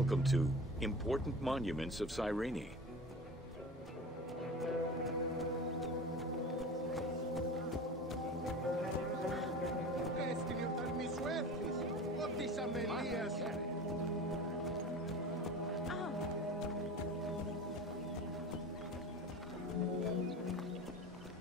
Welcome to Important Monuments of Cyrene.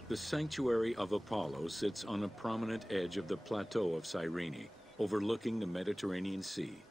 The sanctuary of Apollo sits on a prominent edge of the plateau of Cyrene, overlooking the Mediterranean Sea.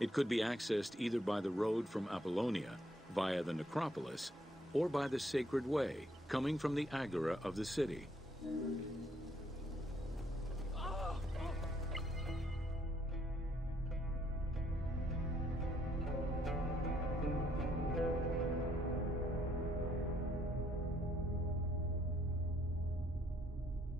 It could be accessed either by the road from Apollonia via the necropolis or by the sacred way coming from the agora of the city.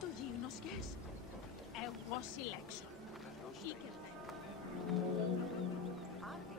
Χαιρετίζω. Αυτογύγνωσιες. Εγώ συλλέξω.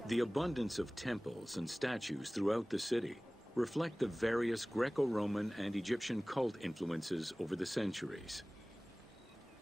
The abundance of temples and statues throughout the city reflect the various Greco Roman and Egyptian cult influences over the centuries.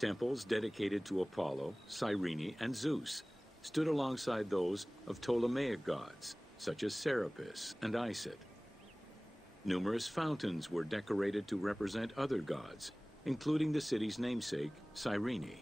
Temples dedicated to Apollo, Cyrene, and Zeus stood alongside those of Ptolemaic gods, such as Serapis and Isis. Numerous fountains were decorated to represent other gods, including the city's namesake, Cyrene.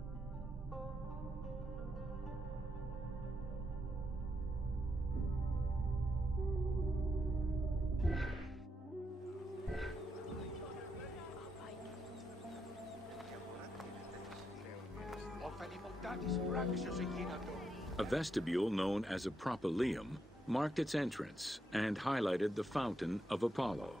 A vestibule known as a propylaeum marked its entrance and highlighted the fountain of Apollo.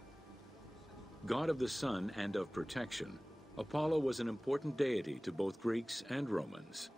God of the sun and of protection, Apollo was an important deity to both Greeks and Romans.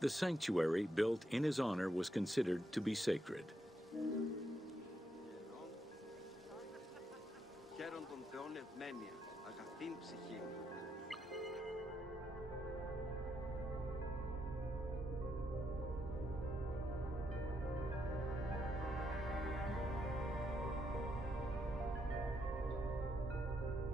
The sanctuary built in his honor was considered to be sacred.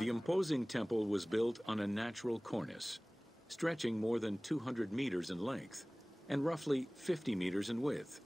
The imposing temple was built on a natural cornice, stretching more than 200 meters in length and roughly 50 meters in width,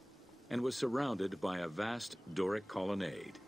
and was surrounded by a vast Doric colonnade.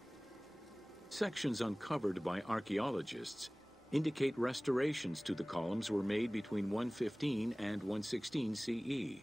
Sections uncovered by archaeologists indicate restorations to the columns were made between 115 and 116 CE.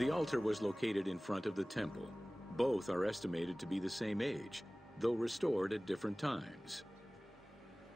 The altar was located in front of the temple. Both are estimated to be the same age, though restored at different times.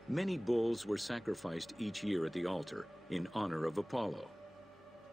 Many bulls were sacrificed each year at the altar in honor of Apollo.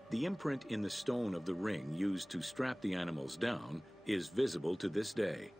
The imprint in the stone of the ring used to strap the animals down is visible to this day.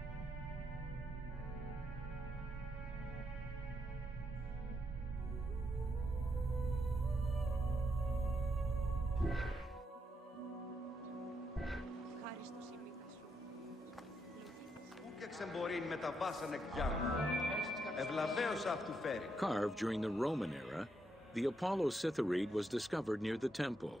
Carved during the Roman era, the Apollo Cytharide was discovered near the temple.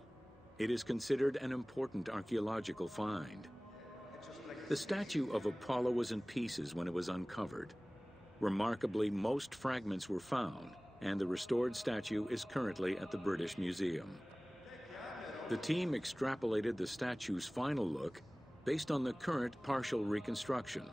It is considered an important archaeological find. The statue of Apollo was in pieces when it was uncovered. Remarkably, most fragments were found, and the restored statue is currently at the British Museum. The team extrapolated the statue's final look based on the current partial reconstruction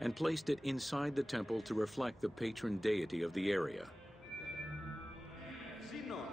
and placed it inside the temple to reflect the patron deity of the area. Ζήνων,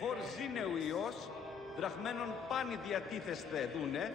χωρ ζήνε ο Υιός, δραχμένων πάνη διατίθεσθε δούνε,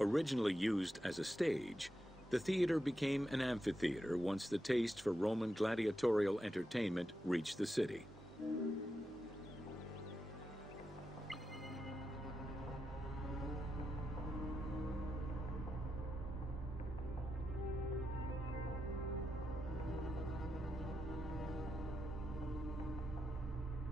Originally used as a stage, the theater became an amphitheater once the taste for Roman gladiatorial entertainment reached the city.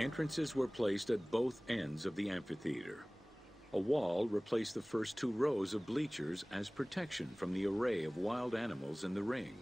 Entrances were placed at both ends of the amphitheater. A wall replaced the first two rows of bleachers as protection from the array of wild animals in the ring.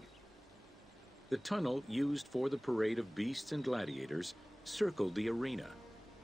The tunnel used for the parade of beasts and gladiators circled the arena,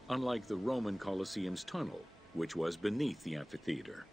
unlike the Roman Colosseum's tunnel, which was beneath the amphitheater.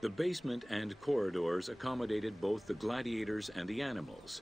The basement and corridors accommodated both the gladiators and the animals,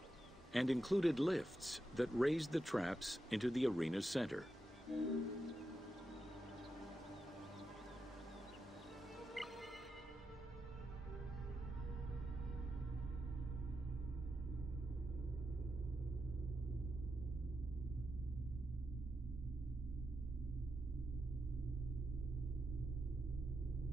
and included lifts that raised the traps into the arena's center.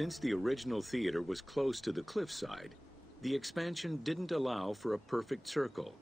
Since the original theater was close to the cliffside, the expansion didn't allow for a perfect circle.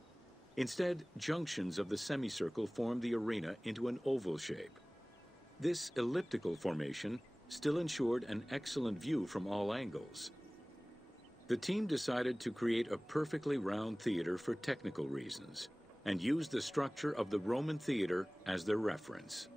Instead, junctions of the semicircle formed the arena into an oval shape. This elliptical formation still ensured an excellent view from all angles. The team decided to create a perfectly round theater for technical reasons and used the structure of the Roman theater as their reference.